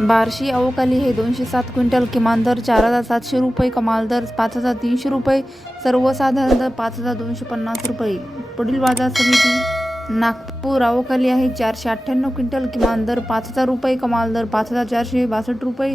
बार्शी अवकाली हे दोनशे सात क्विंटल किमान दर चार हजार सातशे रुपये कमाल दर पाच हजार तीनशे रुपये सर्वसाधारण दर पाच हजार दोनशे पन्नास रुपये. पुढील बाजार समिती नागपूर अवकाली आहे चारशे अठ्ठ्याण्णव क्विंटल किमान दर पाच हजार रुपये कमाल दर पाच हजार चारशे बासष्ट रुपये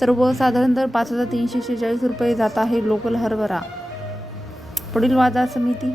सर्वसाधारण दर पाच हजार तीनशे शेहेचाळीस रुपये जात आहे लोकल हरभरा. पुढील बाजार समिती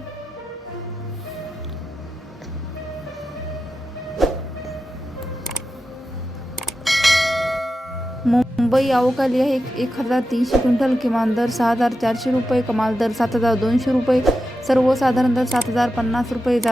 मुंबई अवकाली आहे. एक हजार तीनशे क्विंटल किमान दर सहा हजार चारशे रुपये कमाल दर सात हजार दोनशे रुपये सर्वसाधारण दर सात हजार पन्नास रुपये जात